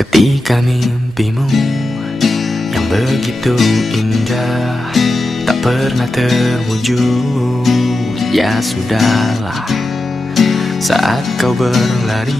Ketika mimpimu yang begitu indah tak pernah terwujud Ya sudahlah saat kau berlari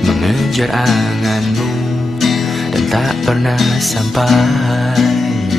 mengejar anganmu dan tak pernah sampai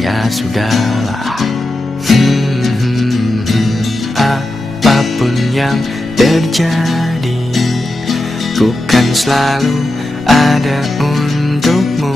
Ya sudahlah hmm. Apa pun yang terjadi Ku kan selalu ada untukmu.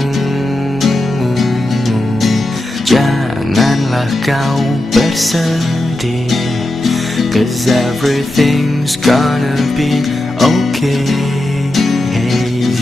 Janganlah kau bersedih Cause everything's gonna be okay.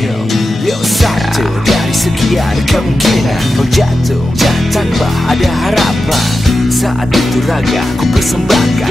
Yo, yo satu dari sekian kemungkinan Kau jatuh. Tanpa ada harapan. Saat itu raga ku persembahkan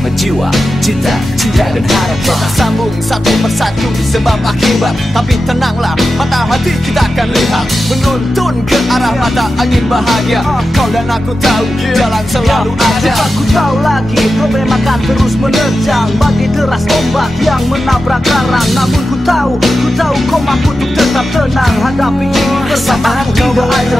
Sama jiwa, cinta, cinta dan harapan. Kita sambung satu persatu sebab akibat. Tapi tenanglah, mata hati kita akan lihat. Menuntun ke arah mata angin bahagia. Kau dan aku tahu, jalan selalu ada. Aku tahu lagi, problem akan terus menerjang Bagi deras ombak yang menabrak karang Namun ku tahu, ku tahu kau mampu untuk tetap tenang. Hadapi ini bersama aku tidak ada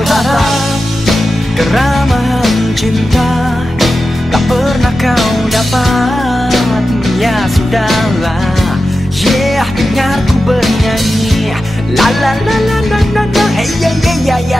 datang Keramahan cinta Tak pernah kau Sudahlah Yeah, dengar ku bernyanyi. La la la la la la la. Hey da da da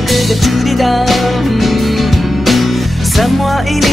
da da da Semua ini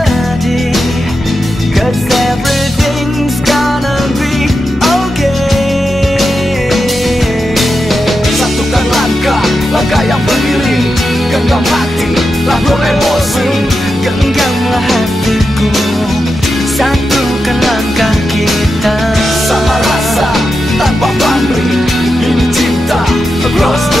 across the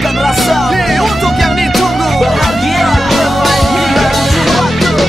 Rebahkan rasa. Nih, untuk yang ditunggu. Bahagia.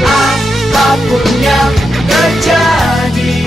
Apa pun yang terjadi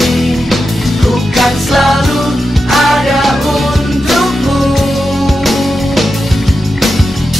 Ku kan selalu ada untukmu.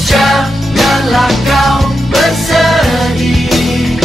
Janganlah kau bersedih.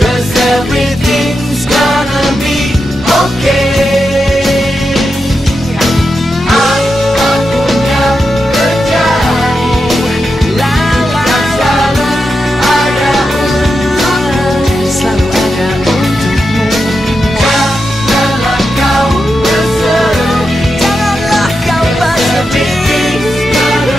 Cause everything's gonna be okay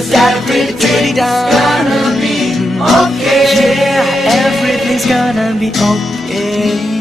Everything's gonna be okay. Yeah, everything's gonna be okay